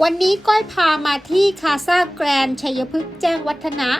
วันนี้ก้อยพามาที่คาซาแกรนชัยพฤกษ์แจ้งวัฒนะ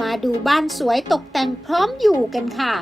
มาดูบ้านสวยตกแต่งพร้อมอยู่กันค่ะ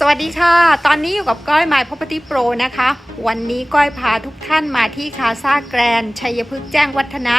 สวัสดีค่ะ ตอนนี้อยู่กับก้อย My Property Pro นะคะ วันนี้ก้อยพาทุกท่านมาที่คาซาแกรนชัยพฤกษ์แจ้งวัฒนะ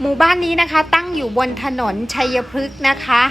หมู่บ้านนี้นะคะ ตั้งอยู่บนถนนชัยพฤกษ์นะคะ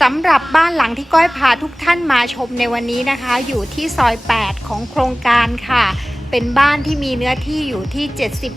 สำหรับบ้านหลังที่ก้อยพาทุกท่านมาชมในวันนี้นะคะ อยู่ที่ซอย 8 ของโครงการค่ะ เป็นบ้านที่มีเนื้อที่อยู่ที่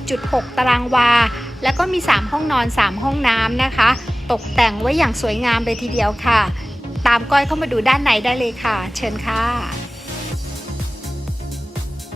70.6 ตารางวา แล้วก็มี 3 ห้องนอน 3 ห้องน้ำนะคะ ตกแต่งไว้อย่างสวยงามเลยทีเดียวค่ะ ตามก้อยเข้ามาดูด้านในได้เลยค่ะ เชิญค่ะ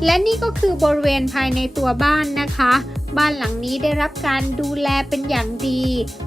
และนี่ก็คือบริเวณภายในตัวบ้านนะคะ บ้านหลังนี้ได้รับการดูแลเป็นอย่างดี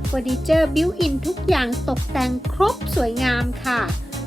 เฟอร์นิเจอร์บิวอินทุกอย่างตกแต่งครบสวยงามค่ะ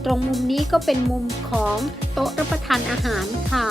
ตรงมุมนี้ก็เป็นมุมของโต๊ะรับประทานอาหารค่ะ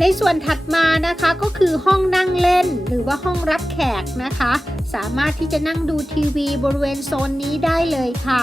ในส่วนถัดมานะคะก็คือห้องนั่งเล่น หรือว่าห้องรับแขกนะคะ สามารถที่จะนั่งดูทีวีบริเวณโซนนี้ได้เลยค่ะ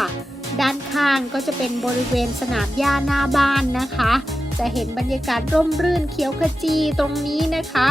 ด้านข้างก็จะเป็นบริเวณสนามหญ้าหน้าบ้านนะคะ จะเห็นบรรยากาศร่มรื่นเขียวขจีตรงนี้นะคะ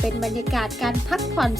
เป็นบรรยากาศการพักผ่อน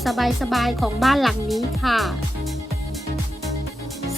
สบายๆของบ้านหลังนี้ค่ะ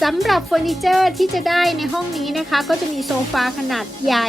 สำหรับเฟอร์นิเจอร์ที่จะได้ในห้องนี้นะคะ ก็จะมีโซฟาขนาดใหญ่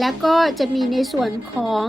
แล้วก็จะมีในส่วนของ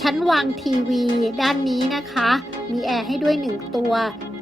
ชั้นวางทีวีด้านนี้นะคะ มีแอร์ให้ด้วย 1 ตัว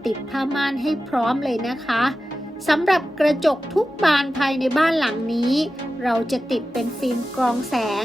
ติดผ้าม่านให้พร้อมเลยนะคะสำหรับกระจกทุกบานภายในบ้านหลังนี้ เราจะติดเป็นฟิล์มกรองแสง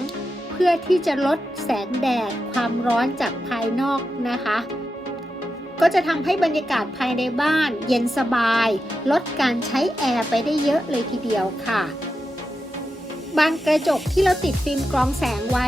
เพื่อที่จะลดแสงแดดความร้อนจากภายนอกนะคะ ก็จะทำให้บรรยากาศภายในบ้าน เย็นสบาย ลดการใช้แอร์ไปได้เยอะเลยทีเดียวค่ะ บานกระจกที่เราติดฟิล์มกรองแสงไว้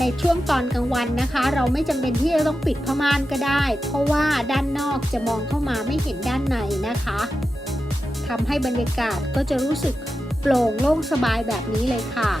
ในช่วงตอนกลางวันนะคะ เราไม่จำเป็นที่จะต้องปิดผ้าม่านก็ได้ เพราะว่าด้านนอกจะมองเข้ามาไม่เห็นด้านในนะคะทำให้บรรยากาศก็จะรู้สึกโปร่งโล่งสบายแบบนี้เลยค่ะ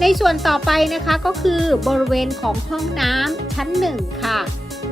ในส่วนต่อไปนะคะก็คือบริเวณของห้องน้ำชั้นหนึ่งค่ะ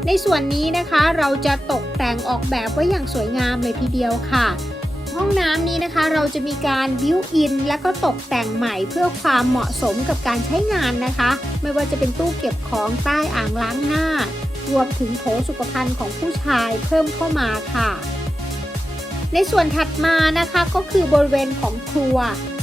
ในส่วนนี้นะคะเราจะตกแต่งออกแบบไว้อย่างสวยงามเลยทีเดียวค่ะ ห้องน้ำนี้นะคะ เราจะมีการบิวอิน และก็ตกแต่งใหม่เพื่อความเหมาะสมกับการใช้งานนะคะ ไม่ว่าจะเป็นตู้เก็บของใต้อ่างล้างหน้า รวมถึงโถสุขภัณฑ์ของผู้ชายเพิ่มเข้ามาค่ะ ในส่วนถัดมานะคะก็คือบริเวณของครัว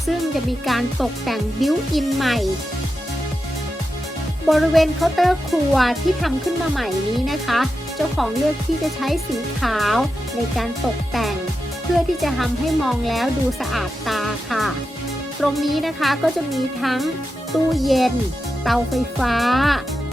ซึ่งจะมีการตกแต่งบิวอินใหม่บริเวณเคาน์เตอร์ครัวที่ทำขึ้นมาใหม่นี้นะคะ เจ้าของเลือกที่จะใช้สีขาวในการตกแต่ง เพื่อที่จะทำให้มองแล้วดูสะอาดตาค่ะ ตรงนี้นะคะก็จะมีทั้งตู้เย็น เตาไฟฟ้า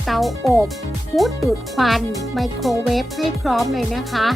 เตาอบฮูดดูดควัน ไมโครเวฟให้พร้อมเลยนะคะ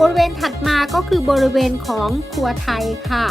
บริเวณถัดมาก็คือบริเวณของครัวไทยค่ะ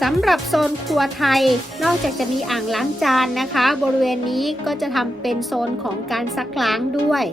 สำหรับโซนครัวไทย นอกจากจะมีอ่างล้างจานนะคะ บริเวณนี้ก็จะทำเป็นโซนของการซักล้างด้วย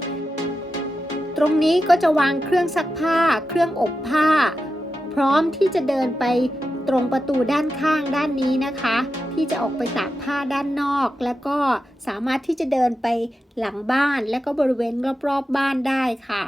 ตรงนี้ก็จะวางเครื่องซักผ้า เครื่องอบผ้า พร้อมที่จะเดินไปตรงประตูด้านข้างด้านนี้นะคะ ที่จะออกไปตากผ้าด้านนอก แล้วก็สามารถที่จะเดินไปหลังบ้าน และก็บริเวณรอบๆบ้านได้ค่ะ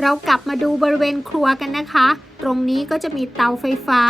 เรากลับมาดูบริเวณครัวกันนะคะ ตรงนี้ก็จะมีเตาไฟฟ้า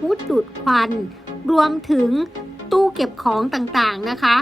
ฮูดดูดควัน รวมถึงตู้เก็บของต่างๆนะคะ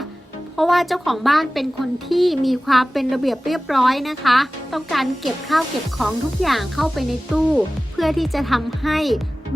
เพราะว่าเจ้าของบ้านเป็นคนที่มีความเป็นระเบียบเรียบร้อยนะคะ ต้องการเก็บข้าวเก็บของทุกอย่างเข้าไปในตู้ เพื่อที่จะทำให้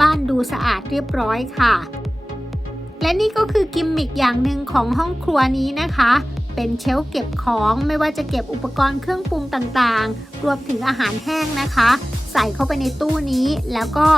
บ้านดูสะอาดเรียบร้อยค่ะ และนี่ก็คือกิมมิคอย่างหนึ่งของห้องครัวนี้นะคะ เป็นเชลเก็บของไม่ว่าจะเก็บอุปกรณ์เครื่องปรุงต่างๆ รวมถึงอาหารแห้งนะคะ ใส่เข้าไปในตู้นี้แล้วก็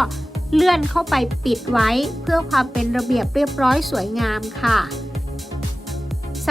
เลื่อนเข้าไปปิดไว้ เพื่อความเป็นระเบียบเรียบร้อยสวยงามค่ะ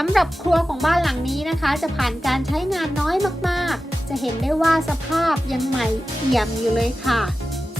สำหรับครัวของบ้านหลังนี้นะคะ จะผ่านการใช้งานน้อยมากๆ จะเห็นได้ว่าสภาพยังใหม่เอี่ยมอยู่เลยค่ะ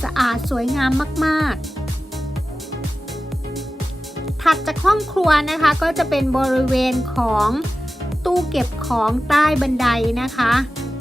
สะอาดสวยงามมากๆ ถัดจากห้องครัวนะคะก็จะเป็นบริเวณของตู้เก็บของใต้บันไดนะคะ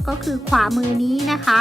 ก็คือขวามือนี้นะคะ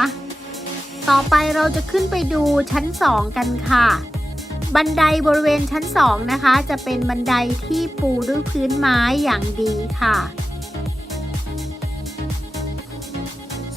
ต่อไปเราจะขึ้นไปดูชั้น 2 กันค่ะ บันไดบริเวณชั้น 2 นะคะ จะเป็นบันไดที่ปูด้วยพื้นไม้อย่างดีค่ะ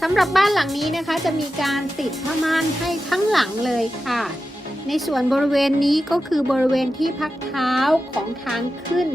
สำหรับบ้านหลังนี้นะคะจะมีการติดผ้าม่านให้ทั้งหลังเลยค่ะ ในส่วนบริเวณนี้ก็คือบริเวณที่พักเท้าของทางขึ้น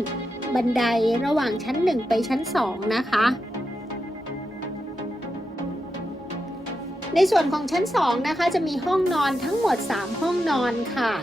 บันไดระหว่างชั้น 1 ไปชั้น 2 นะคะ ในส่วนของชั้น 2 นะคะจะมีห้องนอนทั้งหมด 3 ห้องนอนค่ะ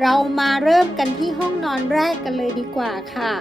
เรามาเริ่มกันที่ห้องนอนแรกกันเลยดีกว่าค่ะ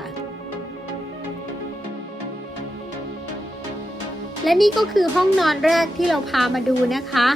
และนี่ก็คือห้องนอนแรกที่เราพามาดูนะคะ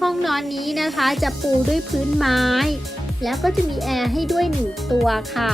ห้องนอนนี้นะคะจะปูด้วยพื้นไม้ แล้วก็จะมีแอร์ให้ด้วย1ตัวค่ะ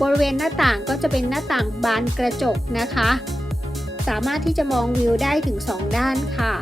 บริเวณหน้าต่างก็จะเป็นหน้าต่างบานกระจกนะคะ สามารถที่จะมองวิวได้ถึง 2 ด้านค่ะ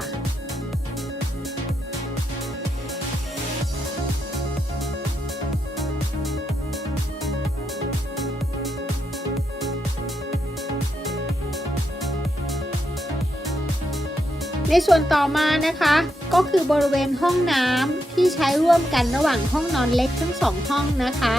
ในส่วนต่อมานะคะ ก็คือบริเวณห้องน้ำที่ใช้ร่วมกันระหว่างห้องนอนเล็กทั้งสองห้องนะคะ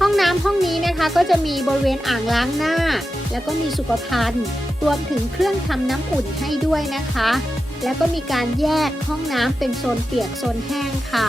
ห้องน้ำห้องนี้นะคะก็จะมีบริเวณอ่างล้างหน้า แล้วก็มีสุขภัณฑ์ รวมถึงเครื่องทำน้ำอุ่นให้ด้วยนะคะ แล้วก็มีการแยกห้องน้ำเป็นโซนเปียกโซนแห้งค่ะ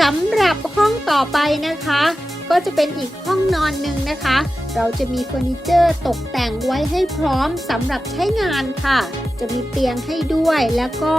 สำหรับห้องต่อไปนะคะ ก็จะเป็นอีกห้องนอนหนึ่งนะคะ เราจะมีเฟอร์นิเจอร์ตกแต่งไว้ให้พร้อมสำหรับใช้งานค่ะ จะมีเตียงให้ด้วยแล้วก็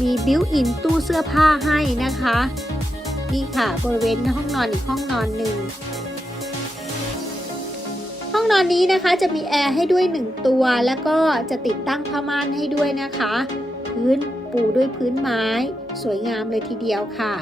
มีบิวอินตู้เสื้อผ้าให้นะคะ นี่ค่ะบริเวณห้องนอนอีกห้องนอนหนึ่งห้องนอนนี้นะคะจะมีแอร์ให้ด้วย 1 ตัว แล้วก็จะติดตั้งผ้าม่านให้ด้วยนะคะ พื้นปูด้วยพื้นไม้ สวยงามเลยทีเดียวค่ะ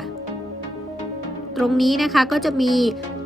ตรงนี้นะคะก็จะมี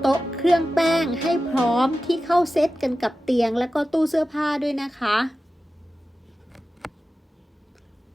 โต๊ะเครื่องแป้งให้พร้อมที่เข้าเซตกันกับเตียง และก็ตู้เสื้อผ้าด้วยนะคะ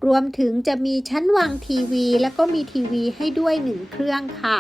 รวมถึงจะมีชั้นวางทีวี แล้วก็มีทีวีให้ด้วยหนึ่งเครื่องค่ะ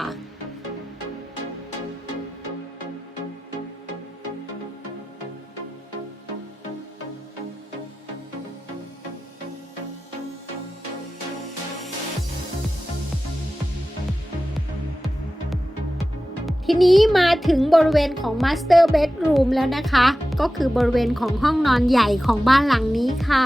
ทีนี้มาถึงบริเวณของ Master Bedroom แล้วนะคะ ก็คือบริเวณของห้องนอนใหญ่ของบ้านหลังนี้ค่ะ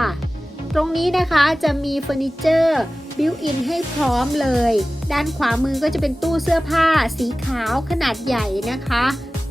ตรงนี้นะคะจะมีเฟอร์นิเจอร์บิวอินให้พร้อมเลย ด้านขวามือก็จะเป็นตู้เสื้อผ้าสีขาวขนาดใหญ่นะคะ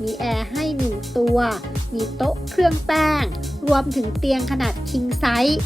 มีแอร์ให้1ตัว มีโต๊ะเครื่องแป้ง รวมถึงเตียงขนาด king size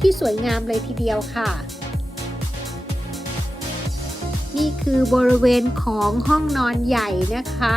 ที่สวยงามเลยทีเดียวค่ะ นี่คือบริเวณของห้องนอนใหญ่นะคะ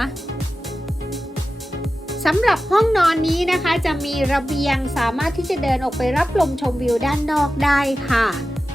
สำหรับห้องนอนนี้นะคะจะมีระเบียงสามารถที่จะเดินออกไปรับลมชมวิวด้านนอกได้ค่ะ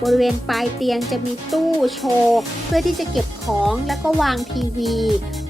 บริเวณปลายเตียงจะมีตู้โชว์เพื่อที่จะเก็บของแล้วก็วางทีวี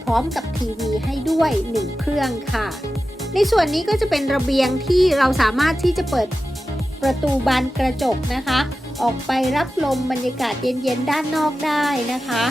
พร้อมกับทีวีให้ด้วย1เครื่องค่ะ ในส่วนนี้ก็จะเป็นระเบียงที่เราสามารถที่จะเปิด ประตูบานกระจกนะคะ ออกไปรับลมบรรยากาศเย็นๆด้านนอกได้นะคะ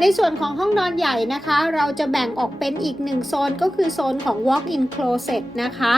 ในส่วนของห้องนอนใหญ่นะคะ เราจะแบ่งออกเป็นอีกหนึ่งโซนก็คือโซนของ walk-in closet นะคะ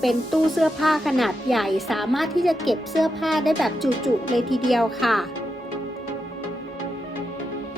เป็นตู้เสื้อผ้าขนาดใหญ่ สามารถที่จะเก็บเสื้อผ้าได้แบบจุๆเลยทีเดียวค่ะ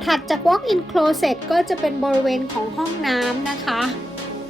ถัดจาก walk-in closet ก็จะเป็นบริเวณของห้องน้ำนะคะ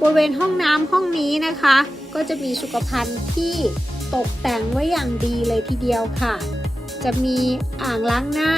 บริเวณห้องน้ำห้องนี้นะคะ ก็จะมีสุขภัณฑ์ที่ตกแต่งไว้อย่างดีเลยทีเดียวค่ะ จะมีอ่างล้างหน้า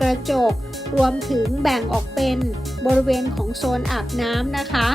กระจก รวมถึงแบ่งออกเป็นบริเวณของโซนอาบน้ำนะคะ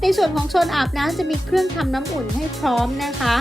ในส่วนของโซนอาบน้ำจะมีเครื่องทำน้ำอุ่นให้พร้อมนะคะ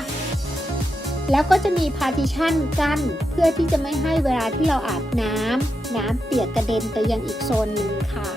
แล้วก็จะมีพาร์ติชันกั้นเพื่อที่จะไม่ให้เวลาที่เราอาบน้ำน้ำเปียกกระเด็นไปยังอีกโซนหนึ่งค่ะ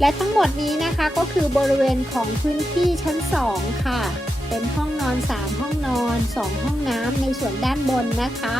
และทั้งหมดนี้นะคะก็คือบริเวณของพื้นที่ชั้น 2 ค่ะ เป็นห้องนอน 3 ห้องนอน 2 ห้องน้ำในส่วนด้านบนนะคะ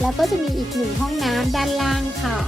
แล้วก็จะมีอีกหนึ่งห้องน้ำด้านล่างค่ะ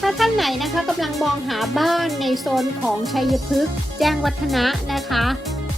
ถ้าท่านไหนนะคะกำลังมองหาบ้านในโซนของชัยพฤกษ์แจ้งวัฒนะนะคะ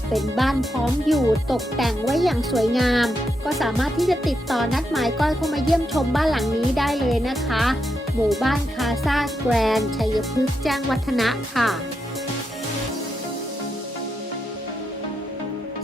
เป็นบ้านพร้อมอยู่ตกแต่งไว้อย่างสวยงาม ก็สามารถที่จะติดต่อนัดหมายก้อยเข้ามาเยี่ยมชมบ้านหลังนี้ได้เลยนะคะ หมู่บ้านคาซาแกรนชัยพฤกษ์แจ้งวัฒนะค่ะ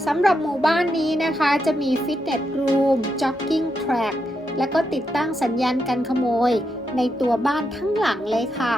สำหรับหมู่บ้านนี้นะคะจะมีฟิตเนสรูมจ็อกกิ้งแทร็กและก็ติดตั้งสัญญาณกันขโมย ในตัวบ้านทั้งหลังเลยค่ะ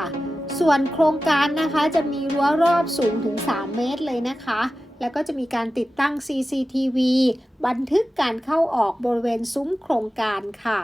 ส่วนโครงการนะคะจะมีรั้วรอบสูงถึง 3 เมตรเลยนะคะ แล้วก็จะมีการติดตั้ง CCTV บันทึกการเข้าออกบริเวณซุ้มโครงการค่ะ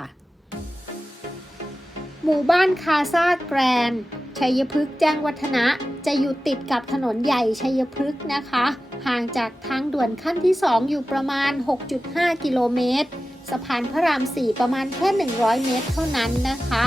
หมู่บ้านคาซาแกรนชัยพฤกษ์แจ้งวัฒนะ จะอยู่ติดกับถนนใหญ่ชัยพฤกษ์นะคะ ห่างจากทางด่วนขั้นที่ 2 อยู่ประมาณ 6.5 กิโลเมตร สะพานพระราม 4 ประมาณแค่ 100 เมตรเท่านั้นนะคะ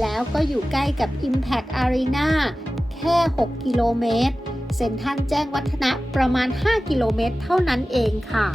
แล้วก็อยู่ใกล้กับ Impact Arena แค่ 6 กิโลเมตร เซ็นทรัลแจ้งวัฒนะประมาณ 5 กิโลเมตรเท่านั้นเองค่ะ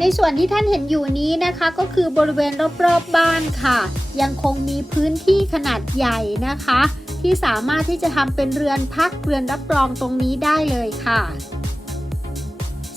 ในส่วนที่ท่านเห็นอยู่นี้นะคะก็คือบริเวณรอบๆบบ้านค่ะ ยังคงมีพื้นที่ขนาดใหญ่นะคะ ที่สามารถที่จะทำเป็นเรือนพักเรือนรับรองตรงนี้ได้เลยค่ะ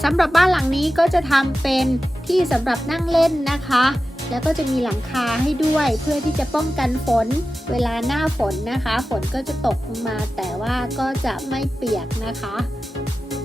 สำหรับบ้านหลังนี้ก็จะทำเป็นที่สำหรับนั่งเล่นนะคะ แล้วก็จะมีหลังคาให้ด้วยเพื่อที่จะป้องกันฝน เวลาหน้าฝนนะคะ ฝนก็จะตกลงมาแต่ว่าก็จะไม่เปียกนะคะ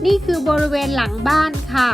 นี่คือบริเวณหลังบ้านค่ะ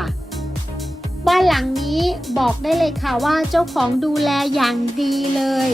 บ้านหลังนี้บอกได้เลยค่ะว่าเจ้าของดูแลอย่างดีเลย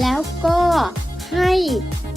แล้วก็ให้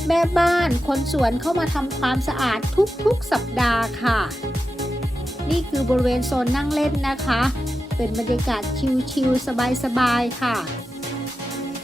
แม่บ้านคนสวนเข้ามาทำความสะอาดทุกๆสัปดาห์ค่ะ นี่คือบริเวณโซนนั่งเล่นนะคะ เป็นบรรยากาศชิลๆสบายๆค่ะ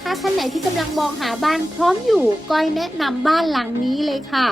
ถ้าท่านไหนที่กำลังมองหาบ้านพร้อมอยู่ก้อยแนะนำบ้านหลังนี้เลยค่ะ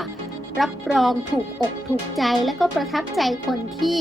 รับรองถูกอกถูกใจและก็ประทับใจคนที่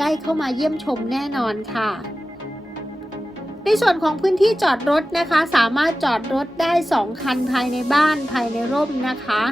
ได้เข้ามาเยี่ยมชมแน่นอนค่ะ ในส่วนของพื้นที่จอดรถนะคะ สามารถจอดรถได้ 2 คันภายในบ้านภายในร่มนะคะ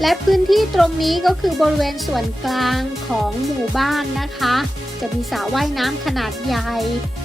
และพื้นที่ตรงนี้ก็คือบริเวณส่วนกลางของหมู่บ้านนะคะ จะมีสระว่ายน้ำขนาดใหญ่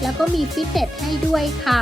แล้วก็มีฟิตเนสให้ด้วยค่ะ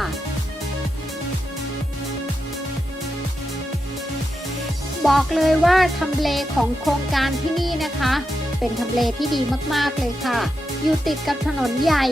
บอกเลยว่าทำเลของโครงการที่นี่นะคะ เป็นทำเลที่ดีมากๆเลยค่ะ อยู่ติดกับถนนใหญ่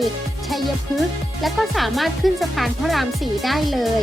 ชัยพฤกษ์และก็สามารถขึ้นสะพานพระรามสีได้เลย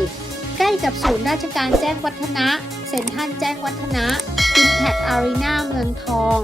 ใกล้กับศูนย์ราชการแจ้งวัฒนะเซ็นทรัลแจ้งวัฒนะ Impact Arena เมืองทอง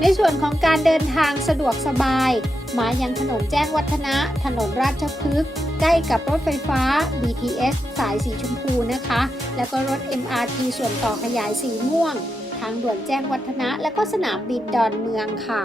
ในส่วนของการเดินทางสะดวกสบาย มายังถนนแจ้งวัฒนะ ถนนราชพฤกษ์ใกล้กับรถไฟฟ้า BTS สายสีชมพูนะคะ แล้วก็รถ MRT ส่วนต่อขยายสีม่วง ทางด่วนแจ้งวัฒนะ และก็สนามบินดอนเมืองค่ะ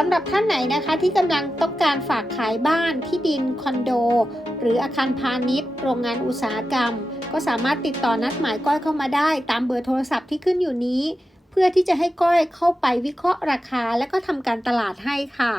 สำหรับท่านไหนนะคะที่กำลังต้องการฝากขายบ้านที่ดินคอนโด หรืออาคารพาณิชย์ โรงงานอุตสาหกรรม ก็สามารถติดต่อนัดหมายก้อยเข้ามาได้ ตามเบอร์โทรศัพท์ที่ขึ้นอยู่นี้ เพื่อที่จะให้ก้อยเข้าไปวิเคราะห์ราคา และก็ทำการตลาดให้ค่ะ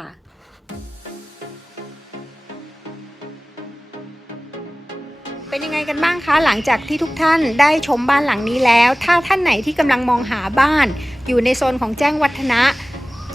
เป็นยังไงกันบ้างคะ หลังจากที่ทุกท่านได้ชมบ้านหลังนี้แล้ว ถ้าท่านไหนที่กำลังมองหาบ้าน อยู่ในโซนของแจ้งวัฒนะ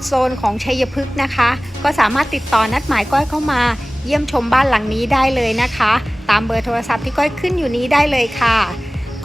โซนของชัยพฤกษ์นะคะ ก็สามารถติดต่อนัดหมายก้อยเข้ามา เยี่ยมชมบ้านหลังนี้ได้เลยนะคะ ตามเบอร์โทรศัพท์ที่ก้อยขึ้นอยู่นี้ได้เลยค่ะ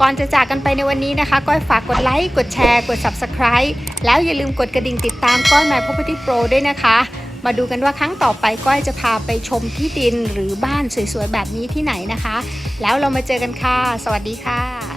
ก่อนจะจากกันไปในวันนี้นะคะ ก้อยฝากกดไลค์กดแชร์ กด Subscribe แล้วอย่าลืมกดกระดิ่งติดตามก้อย My Property Pro ด้วยนะคะ มาดูกันว่าครั้งต่อไปก้อยจะพาไปชมที่ดินหรือบ้านสวยๆแบบนี้ที่ไหนนะคะ แล้วเรามาเจอกันค่ะ สวัสดีค่ะ